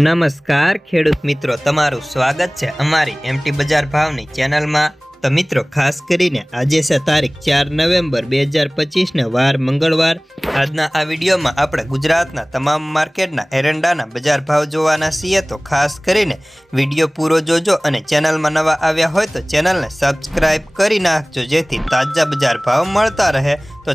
નમસ્કાર, ખેડૂત મિત્રો. તમારું સ્વાગત છે અમારી એમટી બજાર ભાવની ચેનલમાં. તો મિત્રો, ખાસ કરીને આજે છે તારીખ ચાર નવેમ્બર બે હજાર પચીસને વાર મંગળવાર. આજના આ વિડીયોમાં આપણે ગુજરાતના તમામ માર્કેટના એરંડાના બજાર ભાવ જોવાના છીએ. તો ખાસ કરીને વીડિયો પૂરો જોજો અને ચેનલમાં નવા આવ્યા હોય તો ચેનલને સબસ્ક્રાઇબ કરી નાખજો, જેથી તાજા બજાર ભાવ મળતા રહે. તો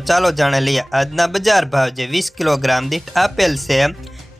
ચાલો જાણી લઈએ આજના બજાર ભાવ જે વીસ કિલોગ્રામ દીઠ આપેલ છે.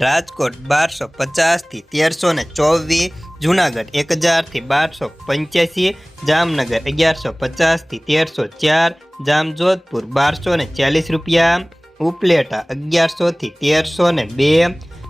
રાજકોટ બારસો પચાસથી તેરસો ને ચોવીસ, જુનાગઢ એક હજારથી બારસો પંચ્યાસી, જામનગર અગિયારસો પચાસથી તેરસો ચાર, જામજોધપુર બારસો ને ચાલીસ રૂપિયા, ઉપલેટા અગિયારસોથી તેરસો ને બે,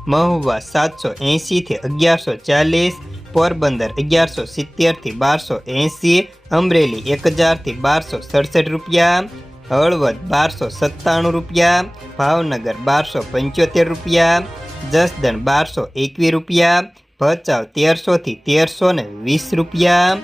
મહુવા સાતસો એંશીથી અગિયારસો ચાલીસ, પોરબંદર અગિયારસો સિત્તેરથી બારસો એંશી, અમરેલી એક હજારથી બારસો સડસઠ રૂપિયા, હળવદ બારસો સત્તાણું રૂપિયા, ભાવનગર બારસો પંચોતેર રૂપિયા જસદણ બારસો એકવીસ રૂપિયા, ભચાઉ તેરસોથી તેરસો ને વીસ રૂપિયા.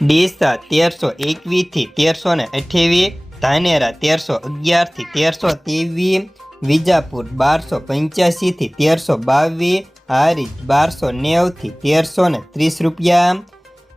ડીસા તેરસો એકવીસથી તેરસો ને અઠ્યાવીસ, ધાનેરા તેરસો અગિયારથી તેરસો ત્રેવીસ, વિજાપુર બારસો પંચ્યાસીથી તેરસો બાવીસ, હારીજ બારસો નેવથી તેરસો ને ત્રીસ રૂપિયા.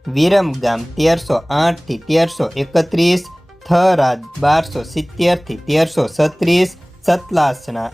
વિરમગામ તેરસો આઠથી તેરસો એકત્રીસ, થરાદ બારસો સિત્તેરથી તેરસો છત્રીસ સતલાસણા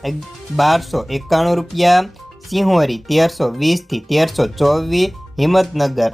બારસો એકાણું રૂપિયા, સિંહોરી તેરસો વીસથી તેરસો ચોવીસ, હિંમતનગર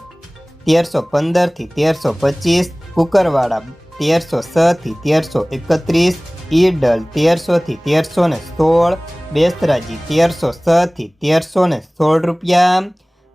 તેરસો પંદરથી તેરસો પચીસ, કુકરવાડા તેરસો છથી તેરસો એકત્રીસ, ઈડલ તેરસોથી તેરસો ને સોળ, બેસરાજી તેરસો છથી તેરસો ને સોળ રૂપિયા,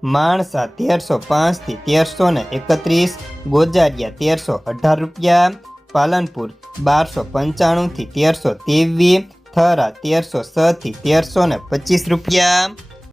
માણસા તેરસો પાંચથી તેરસો ને એકત્રીસ, ગોજારિયા તેરસો અઢાર રૂપિયા, પાલનપુર બારસો પંચાણુંથી તેરસો ત્રેવીસ થરા તેરસો છથી તેરસો ને પચીસ રૂપિયા.